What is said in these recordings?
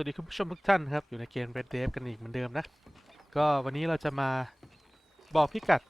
สวัสดีคุณผู้ชมทุกท่านครับ อยู่ในเกม Red Dead กันอีกเหมือนเดิมนะ ก็วันนี้เราจะมาบอกพิกัด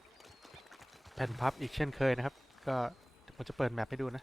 แผ่นพับอีกเช่นเคยนะครับ ก็ผมจะเปิดแมปให้ดูนะ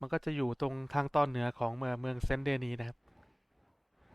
มันก็จะอยู่ตรงทางตอนเหนือของเมืองเมืองเซนเดนีนะครับ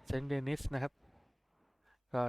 เซนเดนิสนะครับ ก็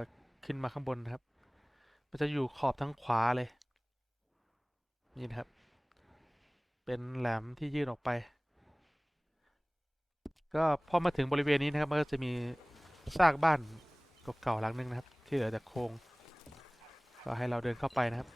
ขึ้นมาข้างบนนะครับ มันจะอยู่ขอบทางขวาเลย นี่นะครับ เป็นแหลมที่ยื่นออกไป ก็พอมาถึงบริเวณนี้นะครับมันก็จะมีซากบ้านเก่าๆหลังหนึงนะครับ ที่เหลือจากโครงก็ให้เราเดินเข้าไปนะครับ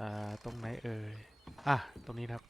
อ่าตรงไหนเอ่ยอะตรงนี้นครับ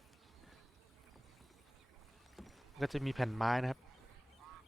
ก็จะมีแผ่นไม้นะครับ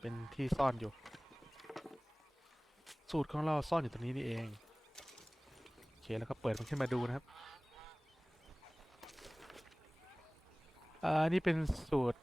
เป็นที่ซ่อนอยู่ สูตรของเราซ่อนอยู่ตรงนี้นี่เองโอเคแล้วก็เปิดมันขึ้นมาดูนะครับอ่านี่เป็นสูตร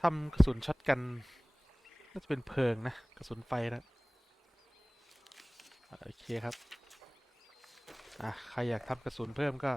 ทำกระสุนช็อตกันน่าจะเป็นเพลิงนะ กระสุนไฟนะโอเคครับ อะ ใครอยากทำกระสุนเพิ่มก็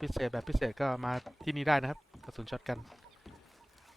พิเศษแบบพิเศษก็มาที่นี่ได้นะครับ กระสุนช็อตกัน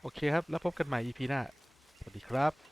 โอเคครับ แล้วพบกันใหม่ EP หน้า สวัสดีครับ